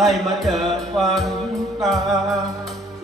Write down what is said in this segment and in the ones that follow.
ล่มาเจอฟันตา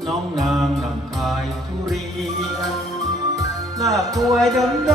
น้องนางนำขายทุเรียนหน้าป่วยดำด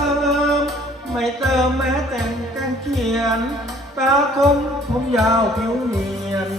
ำไม่เติมแม้แต่งแกงเขียน ตาคมผมยาวผิวเนียน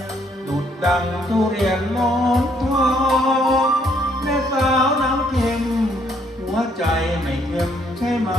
ดุดดังทุเรียนหมอนทองแม่สาวน้ำเค็ม หัวใจไม่เค็มใช่ไหม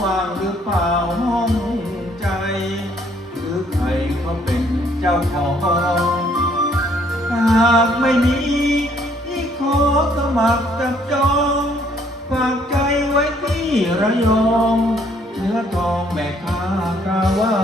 ว่างหรือเปล่าห้องใจ หรือใครเขาเป็นเจ้าของากไม่มีที่ขอสมัครจับจองฝากใจไว้ที่ระยองเนื้อทองแม่ค้ากาวา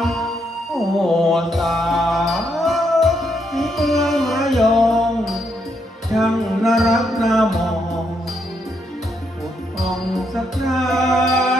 นโอ้สาวที่เมืองระยองช่างน่ารักน่ามองอุดอ่องสะพรา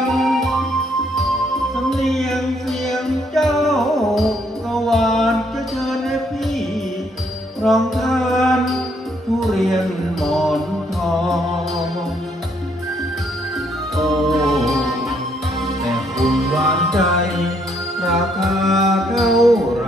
รองทานทุเรียนหมอนทอง โอ้ แต่คุณหวานใจ ราคาเท่าไร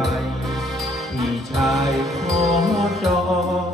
พี่ชายขอจอง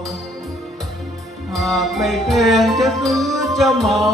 หากไม่แพงจะซื้อจะเมา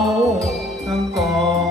ทั้งกอง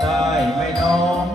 ได้ไหมน้อง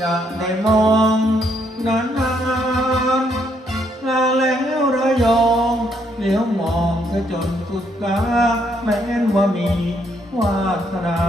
จะได้มองนาน เลี้ยวมองเธอจนสุดตาแม้นว่ามีวาสนา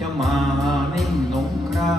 จะมานิ่งนงครา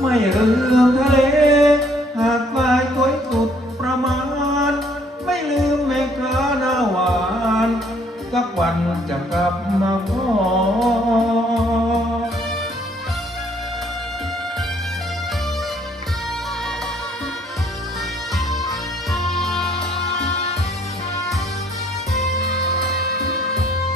ไม่เรื่อง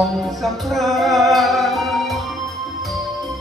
องสักครา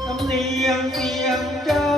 สำเนียงเสียงเจ้า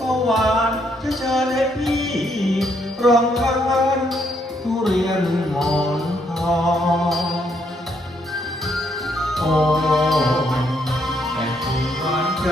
ก็หวานจะเชิญให้พี่รองทานทุเรียนหมอนทองโอ้แต่คุณหวานใจ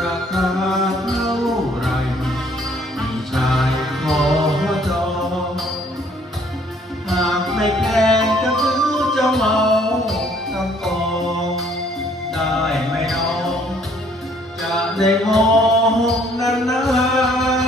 ราคา ใจมองนา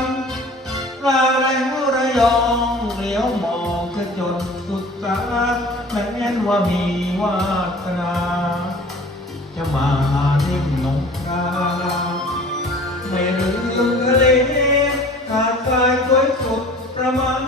นๆลาไรหัวระยองเลี้ยวมองกระจนสุดตาแม้นว่ามีวาสนา จะมาเล่นนงกาไม่ลืมทะเลขาดทรายสวยสุดประมาณ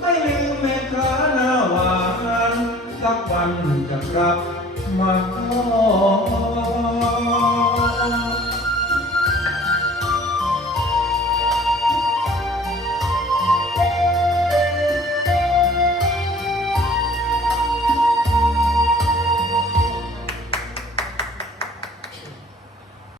ไม่ลืมแม่ค้าหน้าหวานสักวันจะกลับมาขอ